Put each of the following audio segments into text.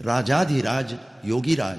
राजाधिराज योगीराज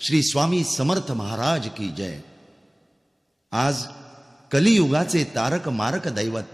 श्री स्वामी समर्थ महाराज की जय। आज कलियुगाचे तारक मारक दैवत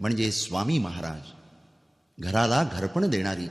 म्हणजे स्वामी महाराज। घराला घरपण देणारी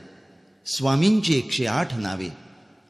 स्वामींची एकशे आठ नावे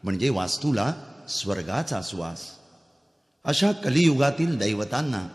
म्हणजे वास्तूला स्वर्गाचा सुवास। अशा कलियुगातील दैवतांना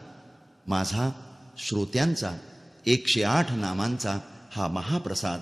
माझा श्रोत्यांचा एकशे आठ नामांचा हा महाप्रसाद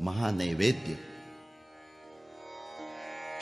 महानैवेद्य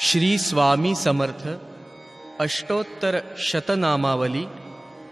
श्री स्वामी समर्थ अष्टोत्तर शतनामावली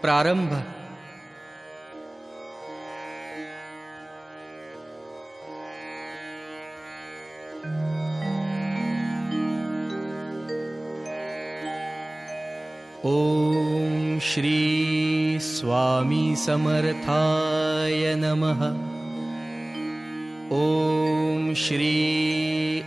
प्रारंभ। ॐ श्री स्वामी समर्थाय नमः ॐ श्री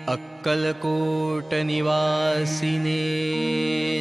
अक्कलकोटनिवासिने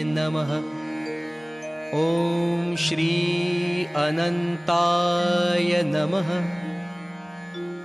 नमः। ॐ श्री अनन्ताय नमः।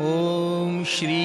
ॐ श्री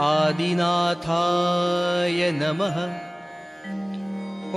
आदिनाथाय नमः।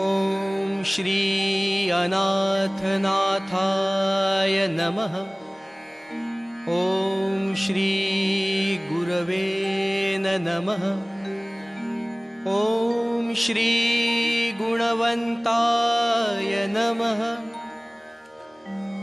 ॐ श्री अनाथनाथाय नमः ॐ श्री गुरवे नमः। ॐ श्री गुणवन्ताय नमः।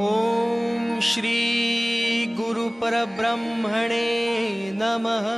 ॐ श्री गुरुपरब्रह्मणे नमः।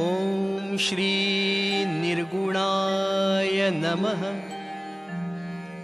ॐ श्री निर्गुणाय नमः।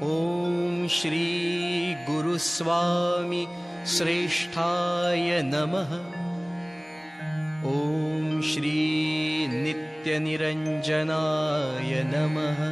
ॐ श्री गुरुस्वामी श्रेष्ठाय नमः। ॐ श्री नित्यनिरञ्जनाय नमः।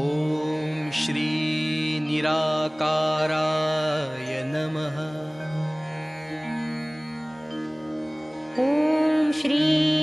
ॐ श्री निराकाराय नमः। ॐ श्री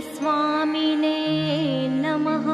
नृसिंहस्वामिने नमः।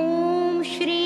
ॐ श्री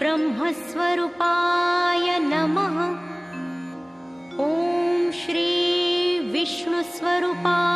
ब्रह्मस्वरूपाय नमः। ॐ श्री विष्णुस्वरूपाय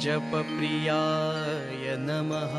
जपप्रियाय नमः।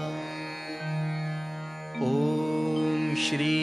ॐ श्री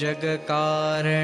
जगकारणाय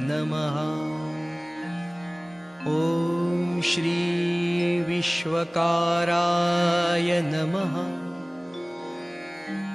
नमः। ॐ श्री विश्वकाराय नमः।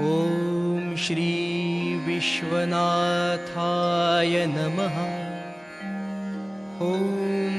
ॐ श्री विश्वनाथाय नमः। ॐ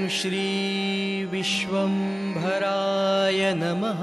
श्री विश्वम्भराय नमः।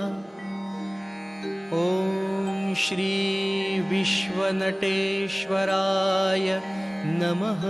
ॐ श्री विश्वनटेश्वराय नमः।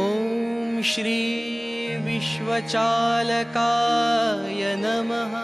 ॐ श्री विश्वचालकाय नमः।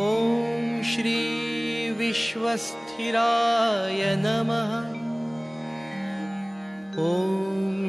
ॐ श्री विश्वस्थिराय नमः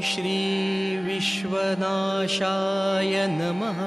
ॐ श्री विश्वनाशाय नमः।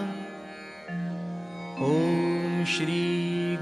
ॐ श्री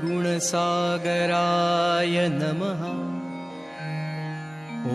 गुणसागराय नमः।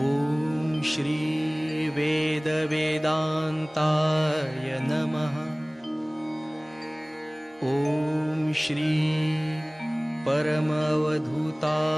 ॐ श्री वेदवेदान्ताय नमः। ॐ श्री परमवधूताय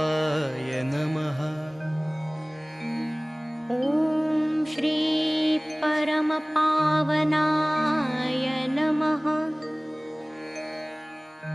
परमपावनाय नमः।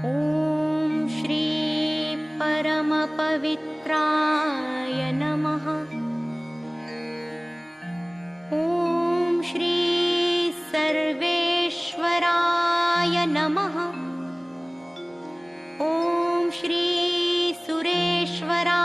ॐ श्री परमपवित्राय नमः। ॐ श्री सर्वेश्वराय नमः। ॐ श्री सुरेश्वराय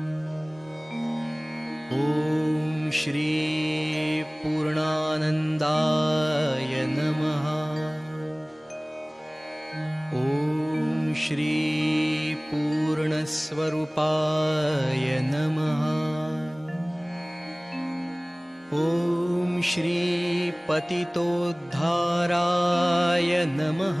ॐ श्री पतितोद्धाराय नमः।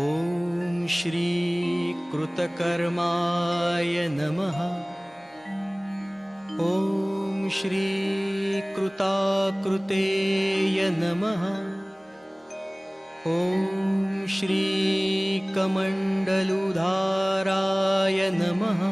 ॐ श्री कृतकर्माय नमः। ॐ श्री कृताकृतेय नमः। ॐ श्री कमण्डलुधाराय नमः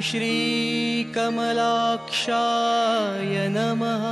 ॐ श्री कमलाक्षाय नमः।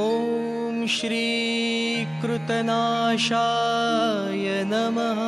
ॐ श्री कृतनाशाय नमः।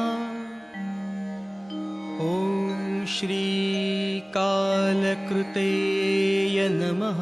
ॐ श्री कालकृतेय नमः।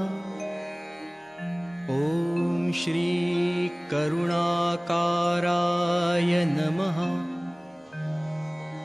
ॐ श्री करुणाकाराय नमः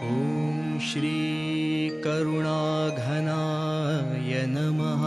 ॐ श्री करुणाघनाय नमः।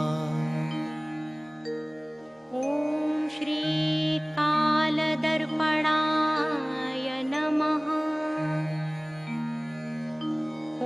ॐ श्री कालदर्पणाय नमः।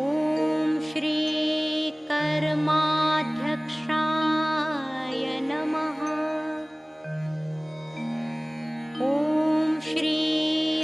ॐ श्री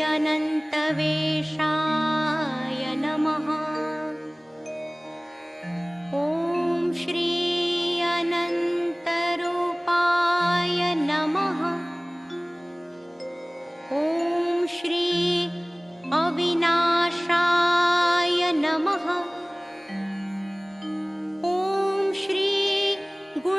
अनन्तवेशाय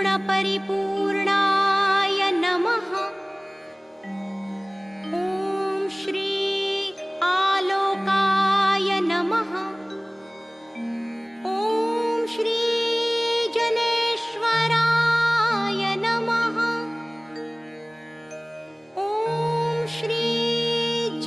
गुणपरिपूर्णाय नमः। ॐ श्री आलोकाय नमः। ॐ श्री जनेश्वराय नमः। ॐ श्री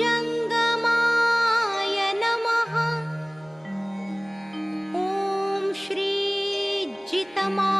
जङ्गमाय नमः। ॐ श्री जितमानसाय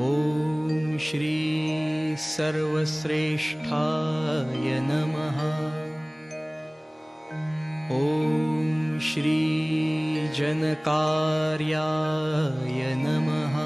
ॐ श्री सर्वश्रेष्ठाय नमः। ॐ श्री जनकार्याय नमः।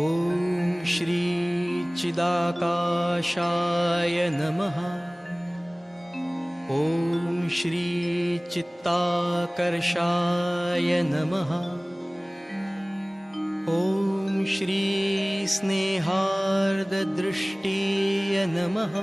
ॐ श्री चिदाकाशाय नमः। ॐ श्री चित्ताकर्षाय नमः ॐ श्री श्रीस्नेहार्ददृष्टिय नमः।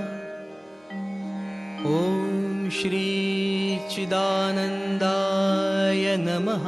ॐ श्रीचिदानन्दाय नमः।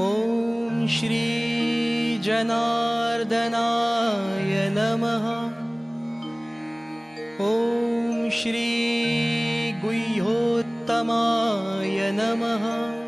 ॐ श्रीजनार्दनाय नमः। ॐ श्रीगुह्योत्तमाय नमः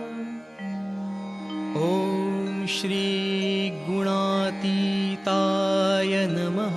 श्रीगुणातीताय नमः।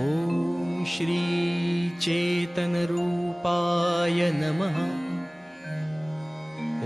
ॐ श्रीचेतनरूपाय नमः।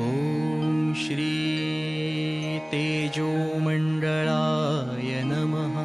ॐ श्रीतेजोमण्डलाय नमः।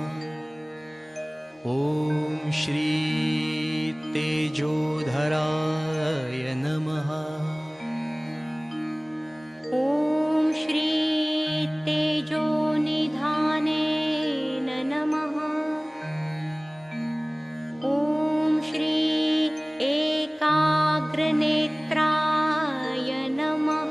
ॐ श्रीतेजोधराय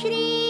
श्री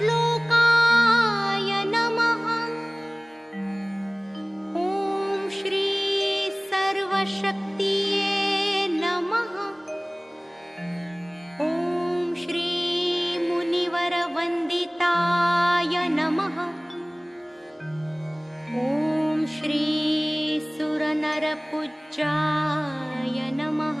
सुरनरपूज्याय नमः।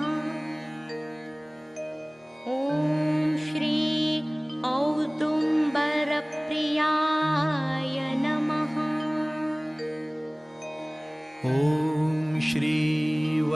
ॐ श्री औदुम्बरप्रियाय नमः। ॐ श्रीवटपत्रीशयाय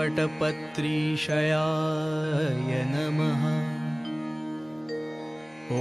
नमः।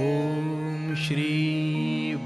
ॐ श्रीभजनानन्दाय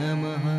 नमः। ॐ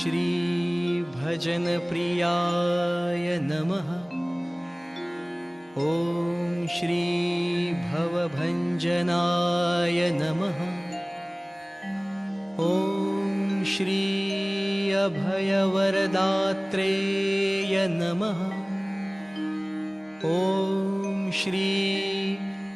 श्रीभजनप्रियाय नमः। ॐ श्रीभवभञ्जनाय नमः। ॐ श्री अभयवरदात्रेय नमः। ॐ श्री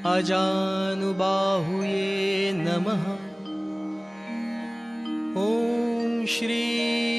अजानुबाहुये नमः। ॐ श्री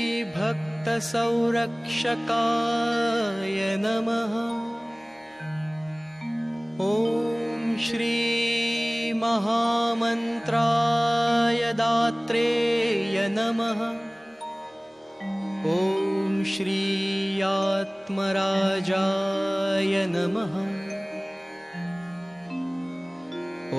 भक्तसंरक्षकाय नमः ॐ श्री महामन्त्राय दात्रेय नमः ॐ श्री आत्मराजाय नमः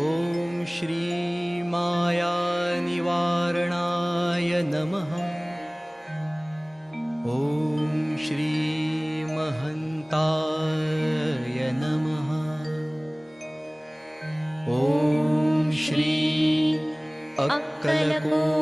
ॐ श्री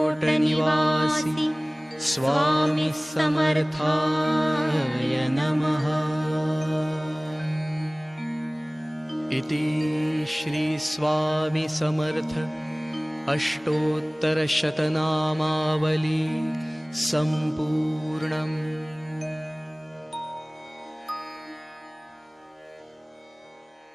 अक्कलकोटनिवासि स्वामि समर्थाय नमः। इति श्रीस्वामिसमर्थ अष्टोत्तरशतनामावली सम्पूर्णम्